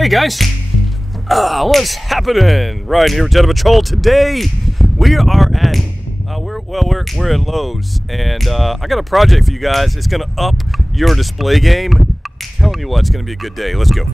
Hey guys, uh, what's happening? Ryan here with Jedha Patrol. Today we are at uh, we're well we're we're at Lowe's and uh, I got a project for you guys. It's gonna up your display game. I'm telling you what, it's gonna be a good day. Let's go.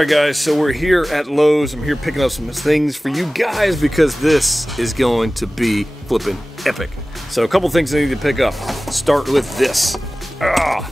Right, guys, so we're here at Lowe's. I'm here picking up some things for you guys because this is going to be flipping epic. So a couple things I need to pick up. Start with this. Ah,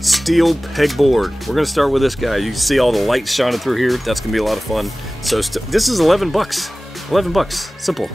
steel pegboard. We're gonna start with this guy. You see all the lights shining through here. That's gonna be a lot of fun. So this is 11 bucks. 11 bucks, simple.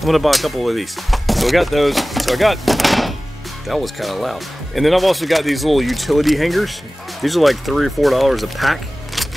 I'm gonna buy a couple of these. So I got those. So I got, that was kind of loud. And then I've also got these little utility hangers. These are like three or four dollars a pack.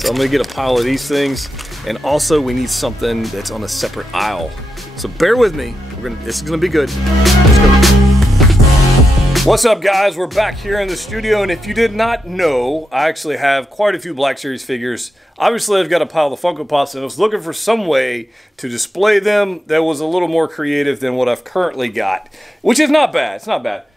So I'm gonna get a pile of these things. And also we need something that's on a separate aisle. So bear with me. Gonna, this is gonna be good. Let's go. What's up guys? We're back here in the studio and if you did not know, I actually have quite a few Black Series figures. Obviously I've got a pile of Funko Pops and I was looking for some way to display them that was a little more creative than what I've currently got. Which is not bad, it's not bad.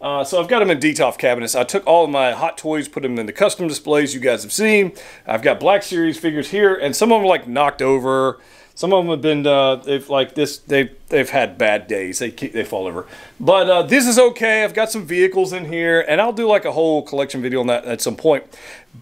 Uh, so I've got them in Detolf cabinets. I took all of my Hot Toys, put them in the custom displays you guys have seen. I've got Black Series figures here, and some of them like knocked over. Some of them have been, uh, they've like this, they've, they've had bad days. They, keep, they fall over. But uh, this is okay. I've got some vehicles in here, and I'll do like a whole collection video on that at some point.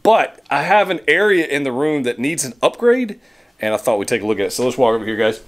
But I have an area in the room that needs an upgrade, and I thought we'd take a look at it. So let's walk over here, guys.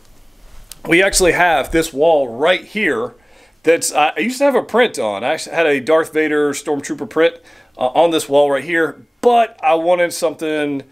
We actually have this wall right here that's I used to have a print on. I actually had a Darth Vader Stormtrooper print uh, on this wall right here, but I wanted something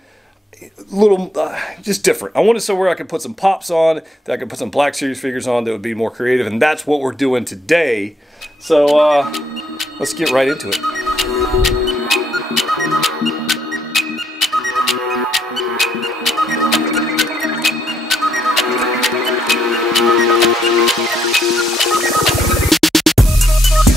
a little uh, just different. I wanted somewhere I could put some pops on, that I could put some Black Series figures on that would be more creative, and that's what we're doing today. So uh, let's get right into it.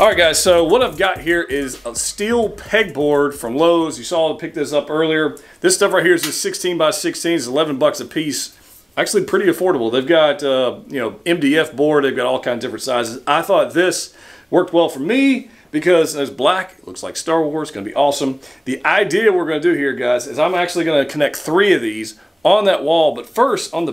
All right, guys, so what I've got here is a steel pegboard from Lowe's. You saw I picked this up earlier. This stuff right here is just 16 by 16. It's 11 bucks a piece. Actually pretty affordable. They've got, uh, you know, MDF board. They've got all kinds of different sizes. I thought this worked well for me because it's black. It looks like Star Wars. It's going to be awesome. The idea we're going to do here, guys, is I'm actually going to connect three of these on that wall. But first, on the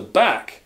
back,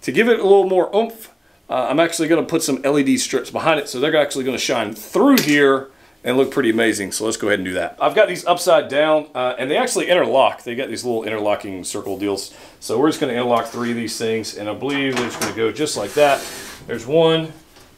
to give it a little more oomph, uh, I'm actually going to put some LED strips behind it so they're actually going to shine through here and look pretty amazing. So let's go ahead and do that. I've got these upside down uh, and they actually interlock. They got these little interlocking circle deals. So we're just going to interlock three of these things and I believe they're just going to go just like that. There's one,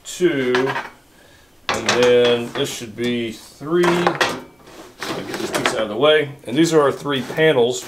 two, and then this should be three. Get this piece out of the way. And these are our three panels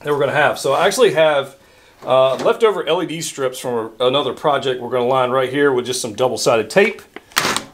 that we're going to have. So I actually have uh, leftover LED strips from another project we're going to line right here with just some double-sided tape.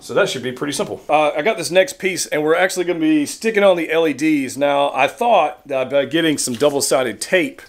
So that should be pretty simple. Uh, I got this next piece and we're actually going to be sticking on the LEDs. Now I thought that by getting some double-sided tape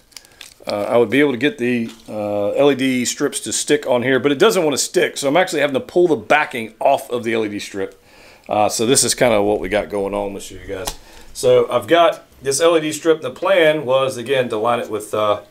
uh, I would be able to get the uh, LED strips to stick on here, but it doesn't want to stick. So I'm actually having to pull the backing off of the LED strip. Uh, so this is kind of what we got going on. Let's show you guys. So I've got this LED strip. The plan was, again, to line it with uh,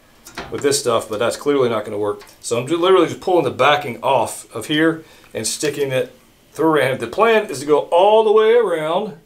with this stuff, but that's clearly not going to work. So I'm just literally just pulling the backing off of here and sticking it through. And the plan is to go all the way around,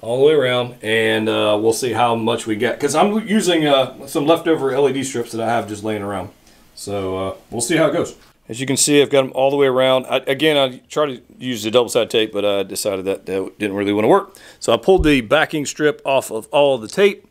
all the way around, and uh, we'll see how much we get. Because I'm using uh, some leftover LED strips that I have just laying around. So uh, we'll see how it goes. As you can see, I've got them all the way around. I, again, I tried to use the double-sided tape, but I decided that that didn't really want to work. So I pulled the backing strip off of all the tape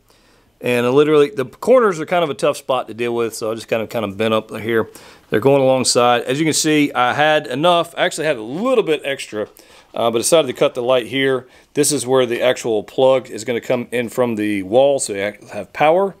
and literally, the corners are kind of a tough spot to deal with, so I just kind of kind of bent up here. They're going alongside. As you can see, I had enough. I actually had a little bit extra, uh, but decided to cut the light here. This is where the actual plug is going to come in from the wall, so you have power.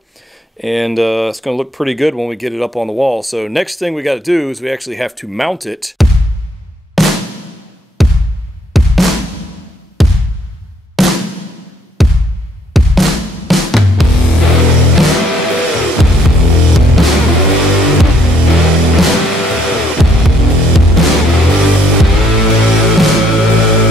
And uh, it's going to look pretty good when we get it up on the wall. So next thing we got to do is we actually have to mount it.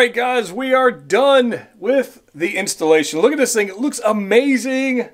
Right, guys, we are done with the installation. Look at this thing. It looks amazing.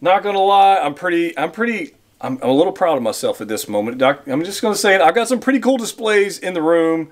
Not gonna lie, I'm pretty, I'm pretty, I'm, I'm a little proud of myself at this moment. Doc, I'm just gonna say it. I've got some pretty cool displays in the room,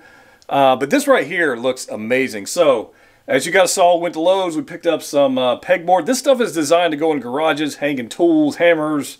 uh, but this right here looks amazing. So, as you guys saw, went to Lowe's. We picked up some uh, pegboard. This stuff is designed to go in garages, hanging tools, hammers,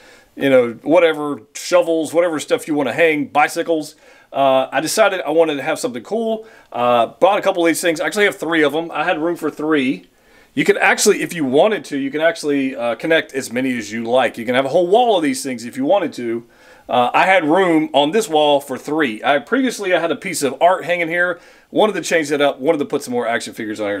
you know, whatever, shovels, whatever stuff you want to hang, bicycles. Uh, I decided I wanted to have something cool. Uh, bought a couple of these things. I actually have three of them. I had room for three. You can actually, if you wanted to, you can actually uh, connect as many as you like. You can have a whole wall of these things if you wanted to. Uh, I had room on this wall for three. I previously I had a piece of art hanging here. Wanted to change that up. Wanted to put some more action figures on here.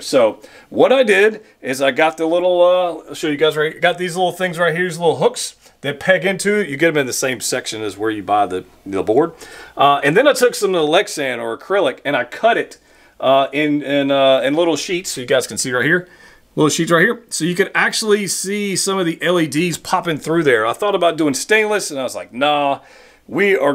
So what I did is I got the little. Uh, I'll show you guys right. Got these little things right here. These little hooks that peg into it. You get them in the same section as where you buy the the board. Uh, and then I took some Lexan or acrylic and I cut it uh, in in uh, in little sheets. So you guys can see right here little sheets right here. So you can actually see some of the LEDs popping through there. I thought about doing stainless and I was like, nah, we are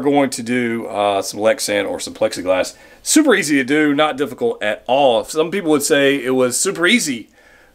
going to do uh, some Lexan or some plexiglass. Super easy to do, not difficult at all. Some people would say it was super easy,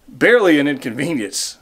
barely an inconvenience.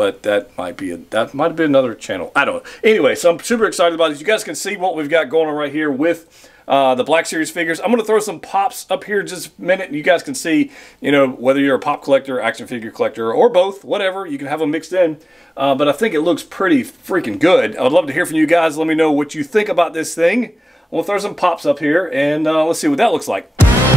But that might be a, that might have been another channel. I don't know. Anyway, so I'm super excited about this. You guys can see what we've got going on right here with uh, the Black Series figures. I'm going to throw some pops up here just a minute. And you guys can see, you know, whether you're a pop collector, action figure collector, or both, whatever. You can have them mixed in. Uh, but I think it looks pretty freaking good. I'd love to hear from you guys. Let me know what you think about this thing. We'll throw some pops up here, and uh, let's see what that looks like.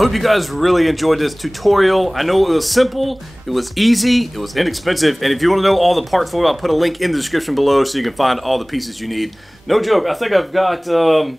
Hope you guys really enjoyed this tutorial. I know it was simple, it was easy, it was inexpensive, and if you want to know all the parts for it, I'll put a link in the description below so you can find all the pieces you need. No joke, I think I've got um,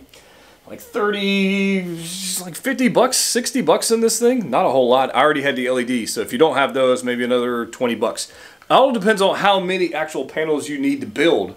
like 30, like 50 bucks, 60 bucks in this thing. Not a whole lot. I already had the LED, so if you don't have those, maybe another 20 bucks. It all depends on how many actual panels you need to build.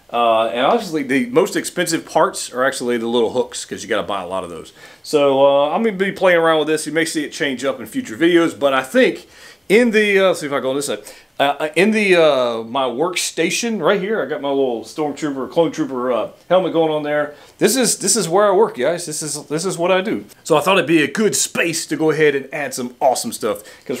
Uh, and obviously, the most expensive parts are actually the little hooks because you got to buy a lot of those. So uh, I'm going to be playing around with this. You may see it change up in future videos, but I think in the uh, see if I go on this side. Uh, uh, in the uh, my workstation right here, I got my little stormtrooper, clone trooper uh, helmet going on there. This is this is where I work, guys. This is this is what I do. So I thought it'd be a good space to go ahead and add some awesome stuff because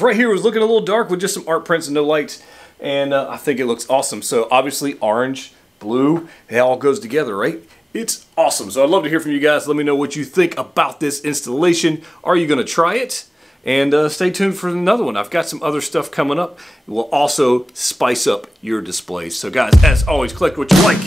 right here was looking a little dark with just some art prints and no lights, and uh, I think it looks awesome. So obviously orange blue, it all goes together, right? It's awesome. So I'd love to hear from you guys. Let me know what you think about this installation. Are you going to try it? And uh, stay tuned for another one. I've got some other stuff coming up. It will also spice up your displays. So guys, as always, click what you like.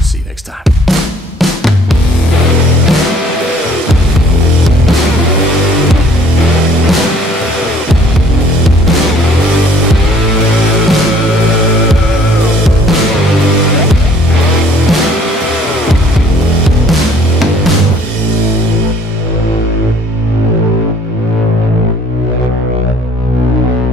See you next time.